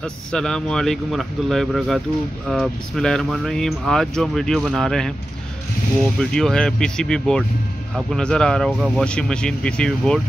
असलकम वरहमल वरक बसमीम आज जो हम वीडियो बना रहे हैं, वो वीडियो है पीसीबी बोर्ड आपको नज़र आ रहा होगा वॉशिंग मशीन पीसीबी बोर्ड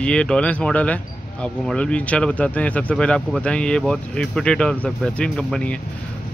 ये डॉलेंस मॉडल है. आपको मॉडल भी इंशाल्लाह बताते हैं. सबसे पहले आपको बताएँ ये बहुत रिप्यूटेड और बेहतरीन कंपनी है,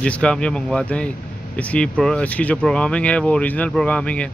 जिसका हम ये मंगवाते हैं. इसकी इसकी जो प्रोग्रामिंग है, वो ओरिजिनल प्रोग्रामिंग है.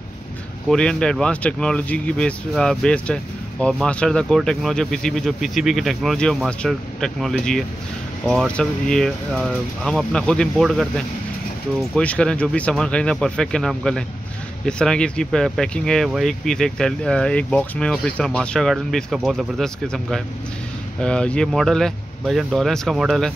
कोरियन एडवांस टेक्नोलॉजी की बेस बेस्ड है. और master the core technology PCB जो पीसीबी की टेक्नोलॉजी है वो मास्टर टेक्नोलॉजी है। और सब ये आ, हम अपना खुद इंपोर्ट करते हैं। तो कोशिश करें जो भी सामान ख़रीदना परफेक्ट के नाम का लें। इस तरह की इसकी पैकिंग है वह एक पीस एक थैल एक बॉक्स में और इस तरह मास्टर गार्डन भी इसका बहुत ज़बरदस्त किस्म का है। आ, ये मॉडल है भाईजान डॉलेंस का मॉडल है।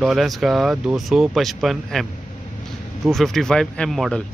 डॉलेंस का दो सौ पचपन M two fifty five M model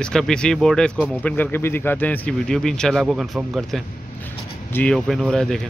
इसका पीसी बोर्ड है इसको हम ओपन करके भी दिखाते हैं इसकी वीडियो भी इंशाल्लाह आपको कंफर्म करते हैं। जी ओपन हो रहा है, देखें।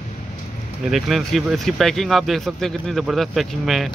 ये देख लें, इसकी इसकी पैकिंग आप देख सकते हैं कितनी ज़बरदस्त पैकिंग में है।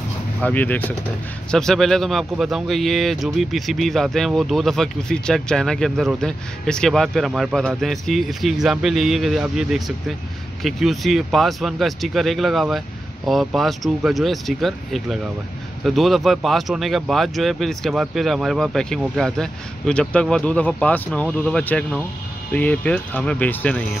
आप ये देख सकते हैं। सबसे पहले तो मैं आपको बताऊँ कि ये जो भी पीसीबीज आते हैं, वो दो दफ़ा क्यूसी चेक चाइना के अंदर होते हैं। इसके बाद फिर हमारे पास आते हैं। इसकी इसकी एग्जांपल यही है कि आप ये देख सकते हैं कि क्यूसी पास वन का स्टिकर एक लगा हुआ है और पास टू का जो है स्टिकर एक लगा हुआ है। तो दो दफ़ा पास होने के बाद जो है फिर इसके बाद फिर हमारे पास पैकिंग होके आता है। तो जब तक वह दो दफ़ा पास ना हो दो दफ़ा चेक ना हो तो ये फिर हमें भेजते नहीं हैं।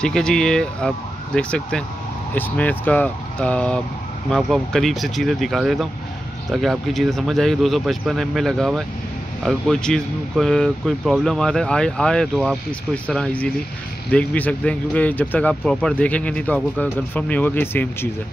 ठीक है जी ये आप देख सकते हैं। इसमें इसका आ, मैं आपको करीब से चीज़ें दिखा देता हूँ ताकि आपकी चीज़ें समझ आएगी दो सौ पचपन एम लगा हुआ है। अगर कोई चीज़ कोई, कोई प्रॉब्लम आ रहा आए आए तो आप इसको इस तरह इजीली देख भी सकते हैं क्योंकि जब तक आप प्रॉपर देखेंगे नहीं तो आपको कंफर्म नहीं होगा कि सेम चीज़ है।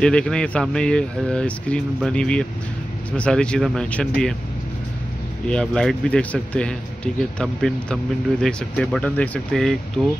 ये देख रहे हैं सामने ये स्क्रीन बनी हुई है इसमें सारी चीज़ें मेंशन भी है। ये आप लाइट भी देख सकते हैं, ठीक है थम पिन थम पिन भी देख सकते हैं बटन देख सकते हैं, एक, दो,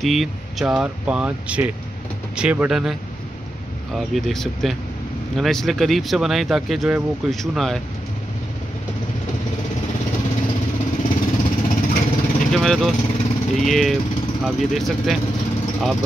तीन, चार, पाँच, छः। छः बटन है, आप ये देख सकते हैं। मैंने इसलिए करीब से बनाई ताकि जो है वो कोई इशू ना आए। ठीक है मेरे दोस्त ये आप ये देख सकते हैं। आप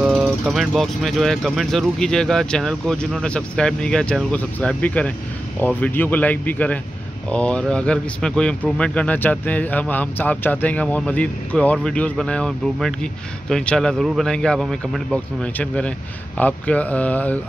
कमेंट बॉक्स में जो है कमेंट ज़रूर कीजिएगा। चैनल को जिन्होंने सब्सक्राइब नहीं किया चैनल को सब्सक्राइब भी करें और वीडियो को लाइक भी करें। और अगर इसमें कोई इम्प्रूवमेंट करना चाहते हैं, हम हम आप चाहते हैं कि हम और मज़ीद कोई और वीडियोस बनाएँ और इम्प्रूवमेंट की तो इन ज़रूर बनाएँगे। आप हमें कमेंट बॉक्स में मेंशन करें। आपका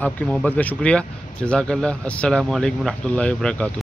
आपकी मोहब्बत का शुक्रिया। जजाकल्ला असलकम वरहमल वर्का